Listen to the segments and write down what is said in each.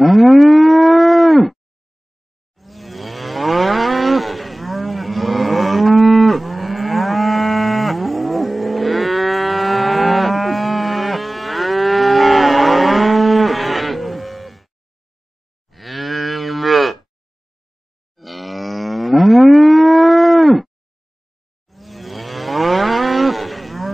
Mm-hmm.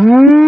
Mm-hmm.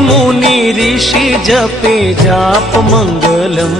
मुनि ऋषि जपे जाप मंगलम।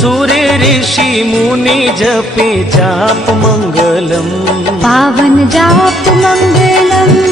सूर्य ऋषि मुनि जपे जाप मंगलम। पावन जाप मङ्गलम्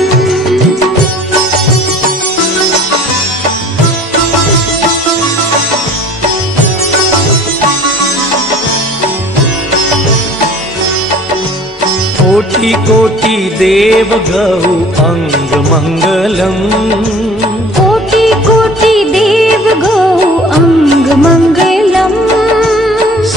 कोटि कोटि देव गौ अंग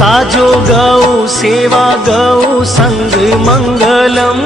साजो गौ सेवा गौ संग मंगलम।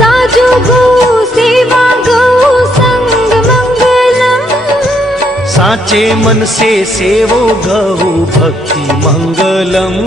साजु गौ सेवा गौ सङ्ग मङ्गलम् साचे मन से सेवो गौ भक्ति मंगलम।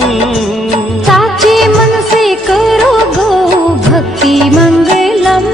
साचे मन से करो गौ भक्ति मङ्गलम्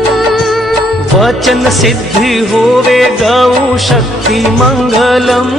वचन सिद्ध होवे गौ शक्ति मंगलम।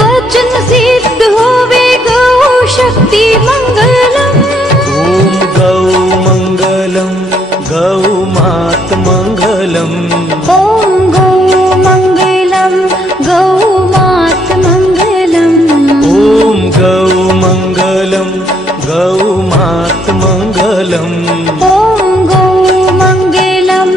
वचन सिद्ध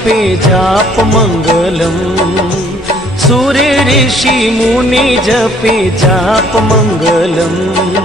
जपे जाप मंगलम। सूर्य ऋषि मुनि जपे जाप मंगलम।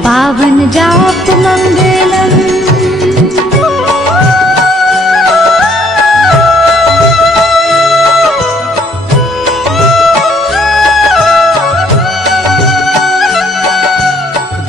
पावन जाप मङ्गलम्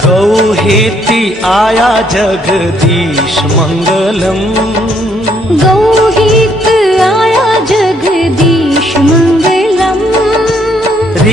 गौ हेति आया जगदीश मंगलम।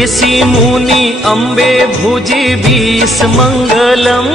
ऋषि मुनि अम्बे भुजि बीस मंगलम।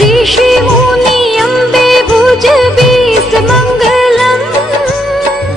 ऋषि मुनि अम्बे भुज बीस मङ्गलम्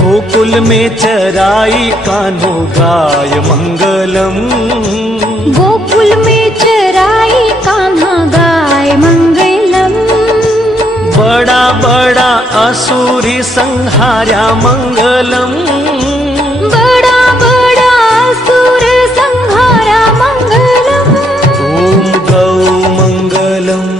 गोकुल में चराई कान्हो गाय मंगलम। गोकुल में चराई कान्हा गाय मङ्गलम् बड़ा बड़ा असुरी संहार्या मंगलम।